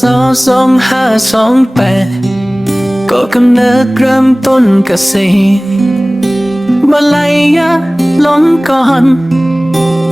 ศสองห้าสองแปดก็กำเนิดเริ่มต้นเกษตรมาลายยะลงก่อน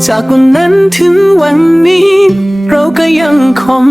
จากวันนั้นถึงวันนี้ เราก็ยังคง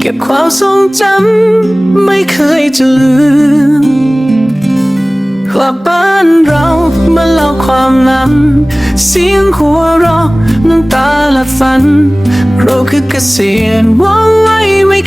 เก็บความทรงจำไม่เคยจะลืมกลับบ้านเรามาเล่าความลำเสียงหัวเราะน้ำตาและฝัน เราคือเกษียณว่อง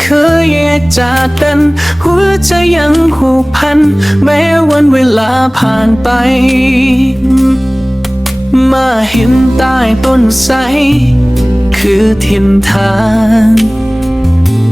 เคยแยกจากกัน หัวใจยังผูกพัน แม้วันเวลาผ่านไป มาเห็นใต้ต้นไทรคือทินทาน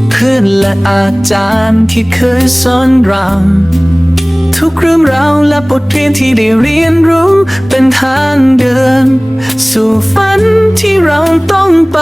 เพื่อนและอาจารย์ที่เคยสอนเราทุกเรื่องราวและบทเรียนที่ได้เรียนรู้เป็นทางเดิน สู่ฝันที่เราต้องไป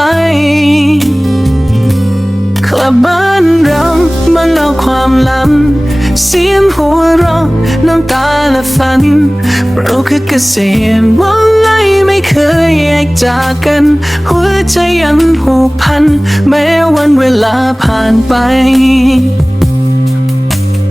ละบ้านเรามาเล่าความลำเสียงหัวเราะน้ำตาและฝัน เราคือเกษมว่องไงไม่เคยแยกจากกัน หัวใจยังผูกพัน แม้วันเวลาผ่านไป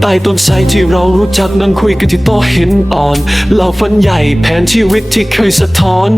ใต้ต้นไทรที่เรารู้จักนั่งคุยกันที่โต๊ะหินอ่อนเล่าฝันใหญ่แผนชีวิตที่เคยสะท้อน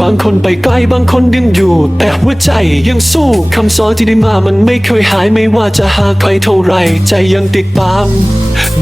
บางคนไปไกลบางคนยังอยู่ แต่หัวใจยังสู้คำสอนที่ได้มามันไม่เคยหายไม่ว่าจะหาใครเท่าไร ใจยังติดตาม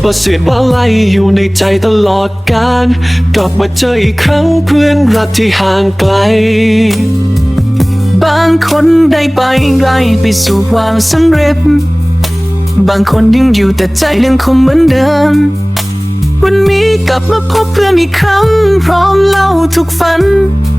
บทเสียดว่าไล่อยู่ในใจตลอดกาลกลับมาเจออีกครั้งเพื่อนรักที่ห่างไกลบางคนได้ไปไกลไปสู่ความสำเร็จ บางคนยังอยู่แต่ใจยังคงเหมือนเดิม วันนี้กลับมาพบเพื่อนอีกครั้ง พร้อมเล่าทุกฝัน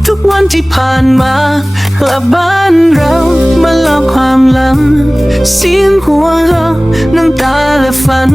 ทุกวันที่ผ่านมากลับบ้านเรามาเล่าความหลังเสียงหัวเราะน้ำตาและฝัน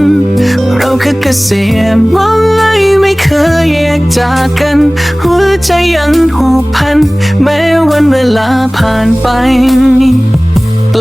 เราคือเกษมว่องไงไม่เคยแยกจากกัน หัวใจยังผูกพัน แม้วันเวลาผ่านไป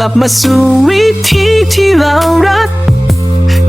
ลับมาสู่วิธีที่เรารัก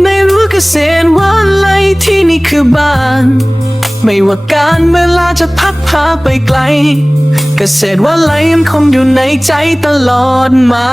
ในรั้วเกษตรวันไลที่นี่คือบ้าน ไม่ว่าการเวลาจะพัดพาไปไกล เกษตรวันไลยังคงอยู่ในใจตลอดมา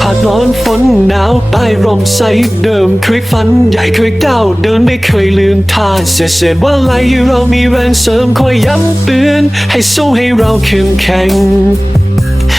ผ่านร้อนฝนหนาวใต้ร่มใสเดิมเคยฝันใหญ่เคยก้าวเดินไม่เคยลืมท่าเสียเสียว่าไรเรามีแรงเสริมคอยย้ำเตือนให้สู้ให้เราเข้มแข็ง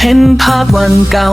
เห็นภาพวันเก่า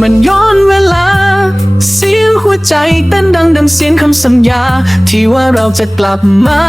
มันย้อนเวลา เสียงหัวใจเต้นดังดังเสียงคำสัญญา ที่ว่าเราจะกลับมา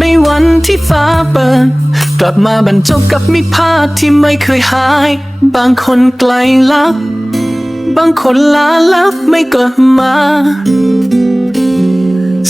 ในวันที่ฟ้าเปิด กลับมาบรรจบกับมิตรภาพที่ไม่เคยหาย บางคนไกลลับ บางคนลาลับไม่กลับมา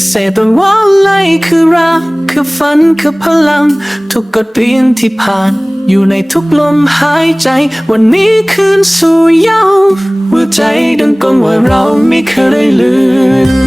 เศษตัวว่าไลคือรักคือฝันคือพลัง ทุกกฎเรียนที่ผ่าน อยู่ในทุกลมหายใจ วันนี้คืนสู่เย้าหัวใจดังกงว่าเราไม่เคยลืม